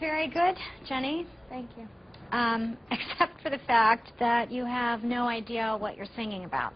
Very good, Jenny. Thank you. Um, except for the fact that you have no idea what you're singing about.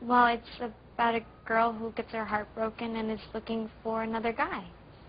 Well, it's about a girl who gets her heart broken and is looking for another guy.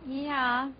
Yeah.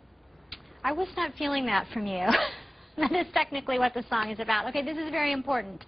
I was not feeling that from you. that is technically what the song is about. Okay, this is very important.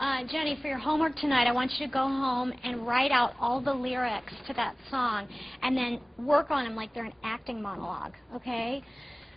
Uh, Jenny, for your homework tonight, I want you to go home and write out all the lyrics to that song and then work on them like they're an acting monologue, okay?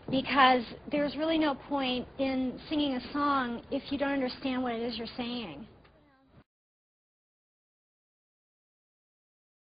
Because there's really no point in singing a song if you don't understand what it is you're saying.